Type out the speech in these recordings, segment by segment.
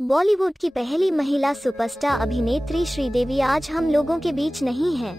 बॉलीवुड की पहली महिला सुपरस्टार अभिनेत्री श्रीदेवी आज हम लोगों के बीच नहीं है।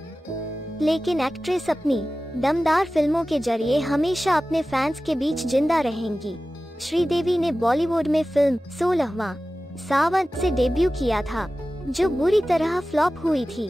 लेकिन एक्ट्रेस अपनी, दमदार फ़िल्मों के ज़रिए हमेशा अपने फैंस के बीच ज़िंदा रहेंगी। श्रीदेवी ने बॉलीवुड में फ़िल्म सोलहवा, सावन से डेब्यू किया था, जो बुरी तरह फ्लॉप हुई थी।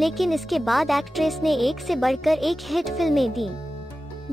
लेकिन इसके बाद एक्ट्रेस ने एक से बढ़कर एक हिट फ़िल्में दी,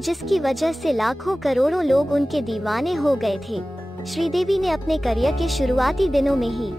जिसकी वजह से लाखों करोड़ों लोग उनके दीवाने हो गए थे। श्रीदेवी ने अपने करियर के शुरुआती दिनों में ही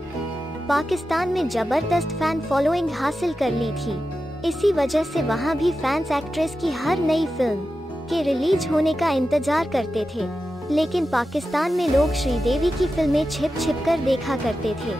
पाकिस्तान में ज़बरदस्त फ़ैन फॉलोइंग हासिल कर ली थी। इसी वजह से वहाँ भी फैंस एक्ट्रेस की हर नई फ़िल्म के रिलीज़ होने का इंतज़ार करते थे। लेकिन पाकिस्तान में लोग श्रीदेवी की फ़िल्में छिप छिप कर देखा करते थे।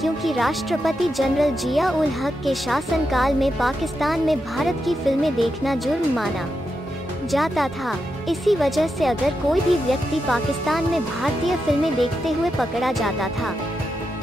क्योंकि राष्ट्रपति जनरल जिया उल हक के शासनकाल में पाकिस्तान में भारत की फ़िल्में देखना जुर्म माना। जाता था। इसी वजह से अगर कोई भी व्यक्ति पाकिस्तान में भारतीय फ़िल्में देखते हुए पकड़ा जाता था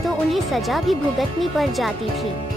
तो उन्हें सजा भी भुगतनी पड़ जाती थी।